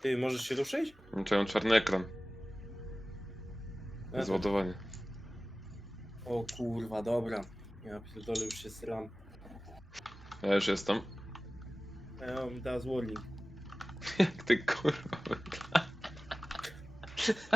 Ty, możesz się ruszyć? Czy mam czarny ekran? Ja to- Zładowanie. O kurwa, dobra. Ja pierdolę, już się sram. Ja już jestem. A Ja mam teraz warning. Jak ty kurwa.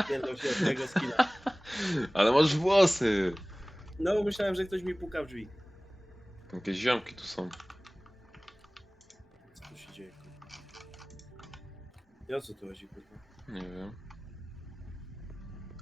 Pierdol się od tego skilla. Ale masz włosy! No, myślałem, że ktoś mi puka w drzwi. Jakieś ziomki tu są. Co tu się dzieje? kurwa? O co tu chodzi, kurwa? Nie wiem.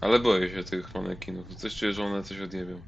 Ale boję się tych manekinów. Coś czuję, że one coś odjebią.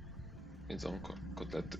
Jedzonko, kotlety.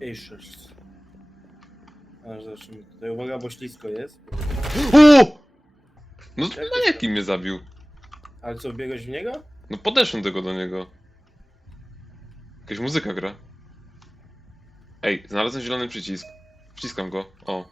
Ej, sześć. Aż zacznijmy tutaj. Uwaga, bo ślisko jest. O! No Jak to manekin mnie zabił. Ale co, wbiegłeś w niego? No podeszłem tego do niego. Jakaś muzyka gra. Ej, znalazłem zielony przycisk. Wciskam go. O.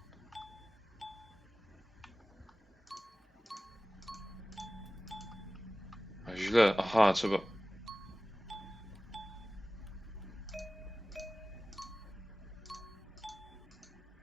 źle. Aha, trzeba.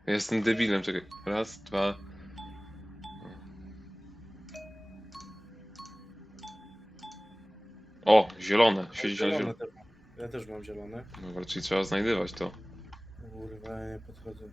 Ja Jestem debilem, czekaj. Raz, dwa. O, zielone. Się na zielone. Zielone też mam. Ja też mam zielone. Dobra, czyli trzeba znajdywać to. Kurwa, ja nie podchodzę.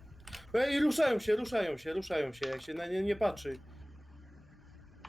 Ej, ruszają się, ruszają się, ruszają się, jak się na nie nie patrzy.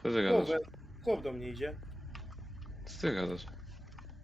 Co ty gadasz? Chłop do mnie idzie. Co ty gadasz?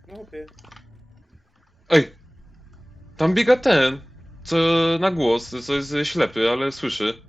No chłopie. Ej! Tam biega ten, co na głos, co jest ślepy, ale słyszy.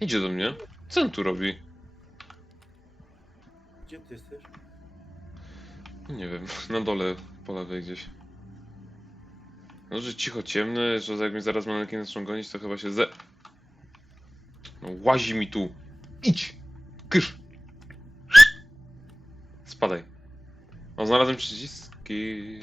Idzie do mnie. Co on tu robi? Gdzie ty jesteś? Nie wiem, na dole po lewej gdzieś. No, że cicho, ciemne, że jak mnie zaraz manekiny zaczną gonić, to chyba się ze... No, łazi mi tu. Idź! Kysz! Spadaj. O, znalazłem przyciski.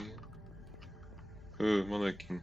Yy, manekin.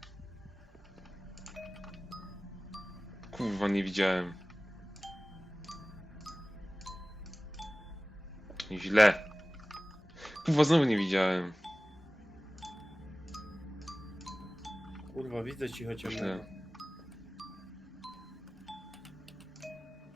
Kurwa, nie widziałem. Źle. Kurwa, znowu nie widziałem. Kurwa, widzę cicho ciemnego. Źle.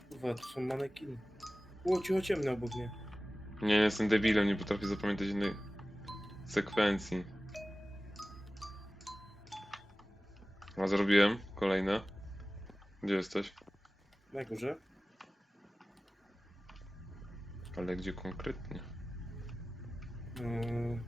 Kurwa, tu są manekiny. O, cicho ciemne obok mnie. Nie, jestem debilem, nie potrafię zapamiętać innej sekwencji. A zrobiłem kolejne. Gdzie jesteś? Na górze? Ale gdzie konkretnie? Mm,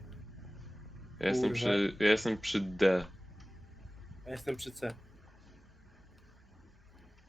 Ja jestem Kurwa. przy, ja jestem przy D. a jestem przy C.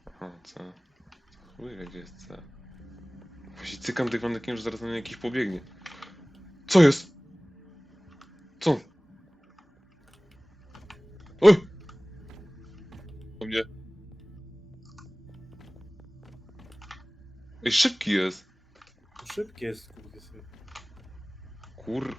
Aha, C. Chuj, wie, gdzie jest C. Właśnie cykam tych manekinów, że zaraz na mnie jakiś pobiegnie. Co jest? Co? Oj! O mnie. Ej, szybki jest. To szybkie jest, kurwa. syn. Kur...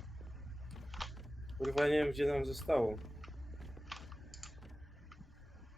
Kurwa, nie wiem, gdzie nam zostało.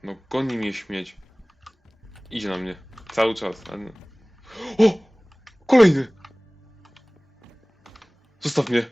No goni mnie śmieć. Idzie na mnie. Cały czas. a nie- O! Kolejny! Zostaw mnie.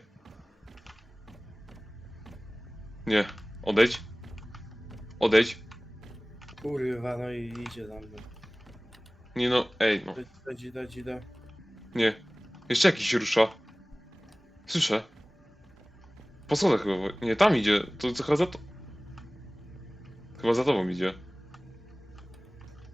Nie. Odejdź. Odejdź. Kurwa, no i idzie za mną. Nie no, ej no. Dać, dać, dać. Nie. Jeszcze jakiś rusza. Słyszę. Po schodach chyba. Nie, tam idzie. To, to chyba za to. Chyba za tobą idzie.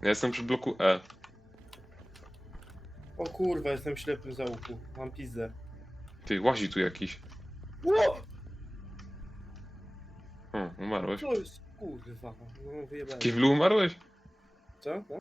Ja jestem przy bloku E. O kurwa, jestem ślepym za uchu. Mam pizdę. Ty, łazi tu jakiś. O, umarłeś. Co jest? Kurwa, no W wyjebałem. kiblu umarłeś? Co? No?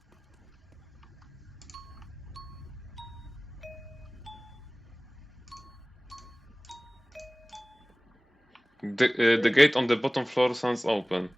The, uh, the gate on the bottom floor sounds open.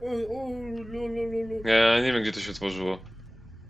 O, o, lu, lu, lu, lu. Ja nie wiem, gdzie to się otworzyło.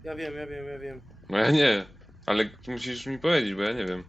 Ja wiem, ja wiem, ja wiem. No ja nie. Ale musisz mi powiedzieć, bo ja nie wiem.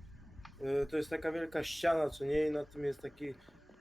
Y, To jest taka wielka ściana, co nie? I na tym jest taki...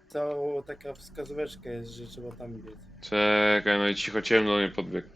Cała taka wskazóweczka jest, że trzeba tam biec. Czekaj, no i cicho ciemno mnie podbiegł.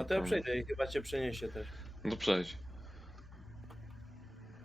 A to ja przejdę i chyba cię przeniesie też. No to przejdź.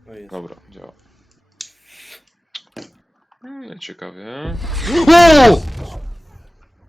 No jest. Dobra, działa. Hmm, ciekawie. O!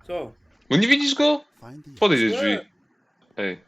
Co? Bo nie widzisz go? Find the Podejdź do Nie. drzwi. Ej,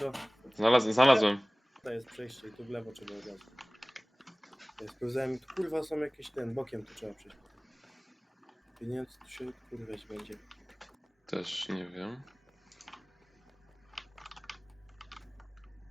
Co? znalazłem, znalazłem. Tutaj jest przejście i tu w lewo trzeba od razu. Sprawdzałem, tu kurwa są jakieś ten, bokiem tu trzeba przejść. Pieniądze tu się kurwać będzie. Też nie wiem.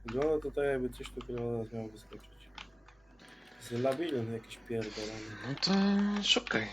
Wygląda to tak jakby coś tu kurwa zaraz miało wyskoczyć. Z labirynt jakiś pierdolony. No to szukaj.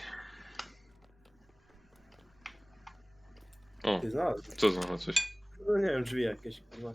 O, Ty znalazłeś? co znalazłeś? No nie wiem, drzwi jakieś kurwa.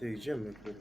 Ty, gdzie my kurwa?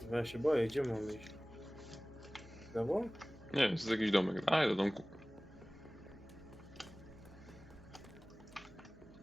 Chyba ja się boję, gdzie mamy iść? Lewo? Nie wiem, to jest jakiś domek. A, do domku.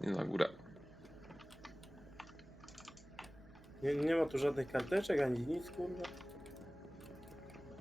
Nie na górę. Nie, nie ma tu żadnych karteczek ani nic kurwa.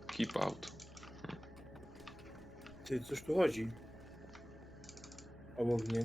Keep out. Ty, coś tu chodzi. Obok mnie.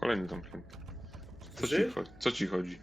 Kolejny domknięty. Co ci, Słyszysz? chodzi? Co ci chodzi?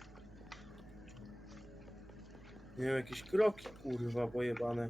Nie wiem, jakieś kroki kurwa pojebane.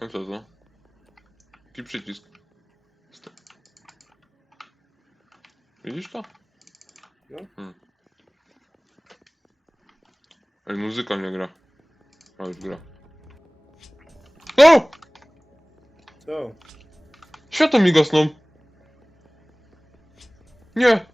No co to? Jaki przycisk? Widzisz to? No. Hmm. Ej, muzyka nie gra. Ale już gra. O! Co? Światło mi gasną! Nie!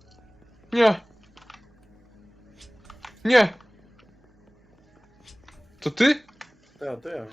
Nie! Nie! To ty? Ja, to ja.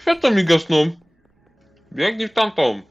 Światło mi gasną! Biegnij w tamtą!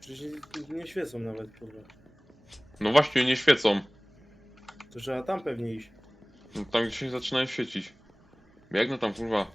Przecież nie, nie świecą nawet kurwa. No właśnie, nie świecą. To trzeba tam pewnie iść. No tam gdzie się zaczynają świecić. Biegnę tam, kurwa.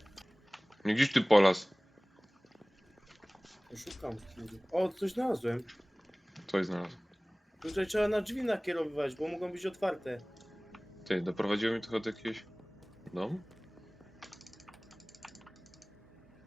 Nie gdzieś ty polas. Szukam. kurwa. O, coś znalazłem. Coś znalazł. Tutaj trzeba na drzwi nakierowywać, bo mogą być otwarte. Ty, doprowadziło mnie trochę do jakiegoś domu?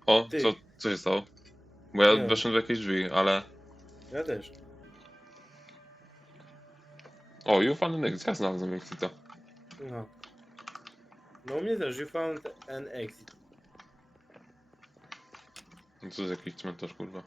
O, Ty. co, co się stało? Bo ja Nie. weszłem w jakieś drzwi, ale... Ja też. O, you found an exit. Ja znalazłem exita. No u mnie też, you found an exit. No to jest jakiś cmentarz, kurwa.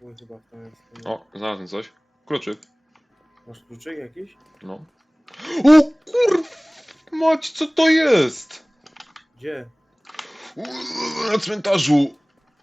Bo chyba tam jest. O, znalazłem coś. Kluczyk. Masz kluczyk jakiś? No. O kurw! Mać, co to jest? Gdzie? Uuu, Na cmentarzu!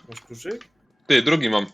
Masz kluczyk? Ty, drogi mam.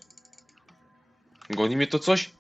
Goni mnie to coś?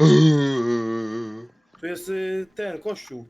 Eee. Tu jest y, ten, kościół.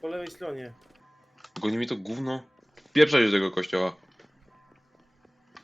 Po lewej stronie. Goni mi to gówno? Pieprzaj się do tego kościoła.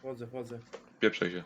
Chodzę, chodzę. Pieprzaj się.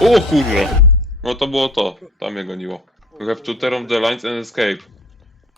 O kurwa! No to było to. Tam mnie goniło. We have to turn off the lines and escape.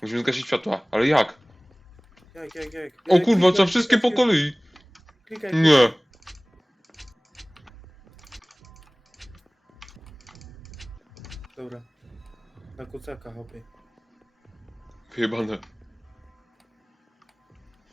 Musimy zgasić światła. Ale jak? Jak, jak, jak? O kurwa, klikaj, co wszystkie po klikaj, kolei? Klikaj, Nie. Dobra. Na kucaka hopie. Wyjebane.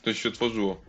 Coś się otworzyło.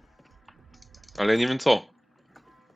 Ale ja nie wiem co.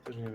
Też nie wiem.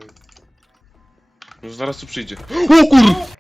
Może zaraz tu przyjdzie. O kur...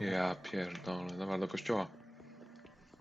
Ja pierdolę. Dobra, do kościoła.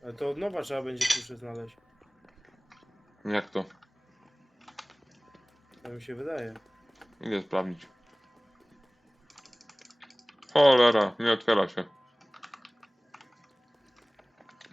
Ale to od nowa trzeba będzie klucze znaleźć. Jak to? Tak mi się wydaje. Idę sprawdzić. Cholera, nie otwiera się.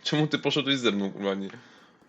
Czemu ty poszedłeś ze mną, kurwa, nie?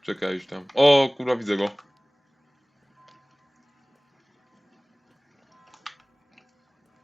Czekaj tam. O, kurwa, widzę go.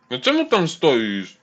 No czemu tam stoisz?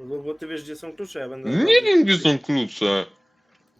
No bo- ty wiesz gdzie są klucze, ja będę... Nie wiem, gdzie są klucze.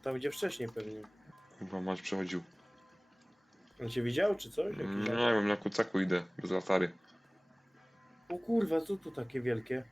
Tam gdzie wcześniej pewnie. Kurwa, mać przechodził. On cię widział czy coś? Jakiś Nie wiem, na kucaku idę, bez latary. O kurwa, co tu takie wielkie?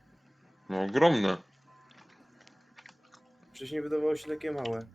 No, ogromne. Wcześniej wydawało się takie małe.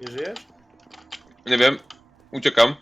Nie żyjesz? Nie wiem. Uciekam.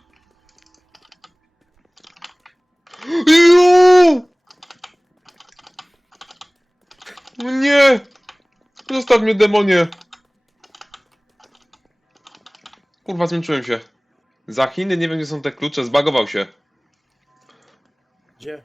Ju! Nie! Zostaw mnie, demonie! Kurwa, zmęczyłem się. Za Chiny nie wiem, gdzie są te klucze, zbagował się. Gdzie?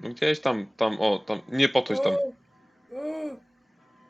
No gdzieś tam, tam, o, tam, nie po coś tam. O,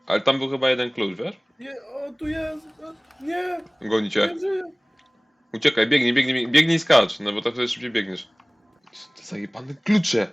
Ale tam był chyba jeden klucz, wiesz? nie, o tu jest! O, nie! Gonicie. Nie żyję! Uciekaj, biegnij, biegnij, biegnij, biegnij i skacz, no bo tak wtedy szybciej biegniesz. Zajebane klucze?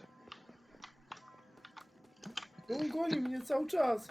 No on goni mnie cały czas.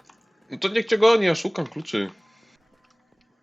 No to niech cię goni, ja szukam kluczy.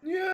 Nie!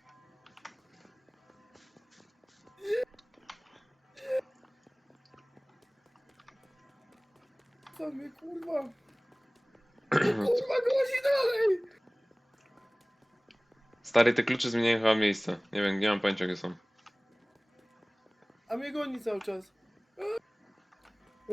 Co mnie kurwa? Kurwa goni dalej! Stary, te klucze zmieniają chyba miejsce. Nie wiem, nie mam pojęcia gdzie są. A mnie goni cały czas.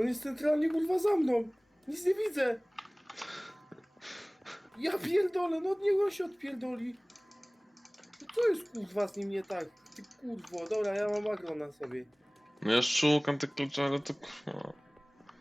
On jest centralnie kurwa za mną. Nic nie widzę. Ja pierdolę, no od niego się odpierdoli. No Co jest kurwa z nim nie tak? Ty kurwo, dobra, ja mam agro na sobie. No ja szukam tych kluczy, ale to kurwa.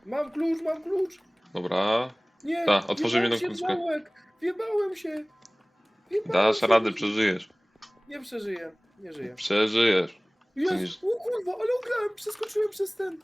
Mam klucz, mam klucz! Jedną Nie! Ta, otworzymy wjebałem jedną się w kłódkę. dołek. Wjebałem się! Wjebałem Dasz się. radę, przeżyjesz. Nie przeżyję, nie żyję. Przeżyjesz. Jest! niż- O kurwa, ale ograłem, przeskoczyłem przez ten.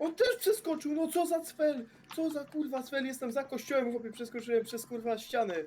On też przeskoczył, no co za cfel! Co za kurwa cfel, jestem za kościołem, chłopie, przeskoczyłem przez kurwa ściany.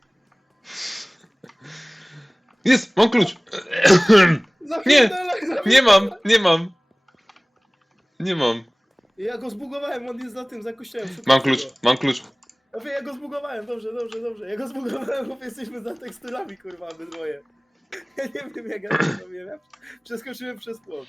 Jest! Mam klucz! Zapierdalaj. Nie mam, nie mam. Nie mam. Ja go zbugowałem, on jest za tym, za kościołem. Mam klucz, mam klucz. Chłopie, ja go zbugowałem, dobrze, dobrze, dobrze. Ja go zbugowałem, chłopie, jesteśmy za teksturami, kurwa, obydwoje. Ja nie wiem, jak ja to przeskoczyłem przez płot.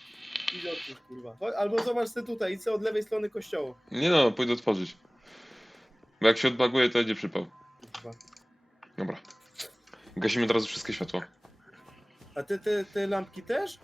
Idź odpuść, kurwa. Chodź, Albo zobacz ty tutaj, idź od lewej strony kościoła. Nie no, pójdę otworzyć. Bo jak się odbaguje, to będzie przypał. Kurwa. Dobra. Gasimy od razu wszystkie światła. A te, te, te lampki też?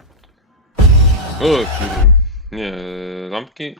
O, kurwa. Nie, lampki?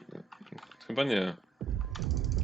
Chyba nie.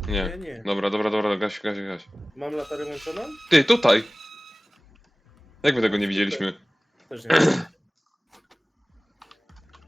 Nie. Nie, nie. Dobra, dobra, dobra, gaś, gaś, gaś. Mam latarę włączoną? Ty, tutaj! Jak my tego nie widzieliśmy? Też nie wiem.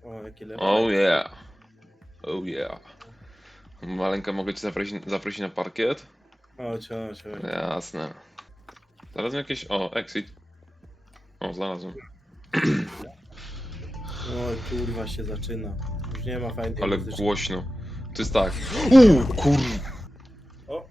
O, jakie lewe. Oh yeah. Oh yeah. Maleńka, mogę cię zaprosić, zaprosić na parkiet? Chodź, chodź, chodź. Jasne. Znalazłem jakieś... O, exit. O, znalazłem. Oj, kurwa się zaczyna. Już nie ma fajnej Ale muzyki. głośno. To jest tak. Uuu, kur... O.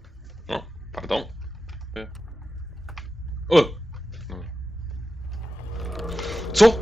O, pardon. Nie. O! Co?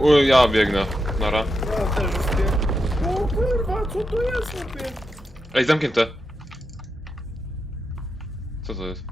O, ja biegnę. Nara. Ja też już wiem. O kurwa, co to jest, chłopie? Ej, zamknięte. Co to jest?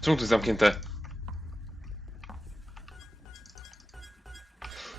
Czemu to jest zamknięte?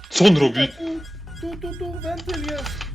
Co on robi? Tu, tu, tu, tu, wentyl jest.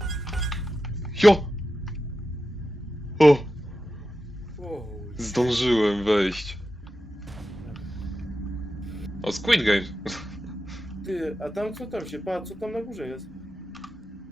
Jo! O! O, Zdążyłem wejść. O, Squid Games. ty, a tam co tam się, patrz, co tam na górze jest?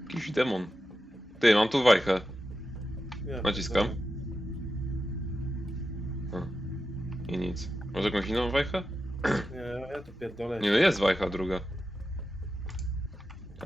Jakiś demon. Ty, mam tu wajchę. Ja, Naciskam. I nic. Może jakąś inną wajchę? Nie, ja to pierdolę. Nie no, jest wajcha druga.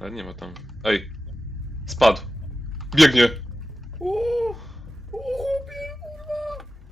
Ale nie ma tam. Ej! Spadł! Biegnie! O, chłopie,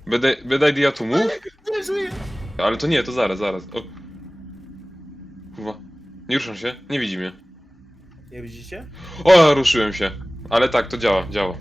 kurwa. Bad, bad idea to move? Nie żyję. Ale to nie, to zaraz, zaraz. O. Kurwa. Nie ruszam się, nie widzi mnie. Nie widzicie? O, ruszyłem się. Ale tak, to działa, działa.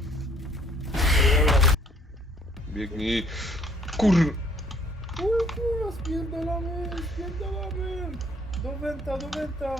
Biegnij. Kur... O kurwa, spierdolamy, spierdolamy. Do wenta, do wenta.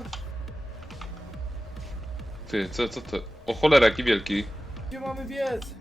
Ty, co, co to? O cholera, jaki wielki. Gdzie mamy biec?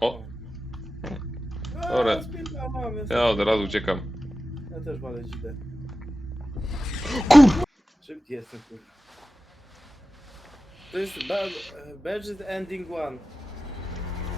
O, Dobra. ja od razu uciekam. Ja też walę dzidę. Kur... Szybki jestem, kurwa. To jest ba Budget Ending One.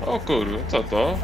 O kurwa, co to?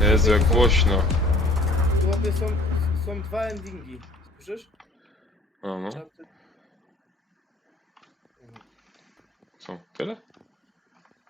Jezu, jak głośno. Są, są dwa endingi. Słyszysz? No, no. Co, tyle?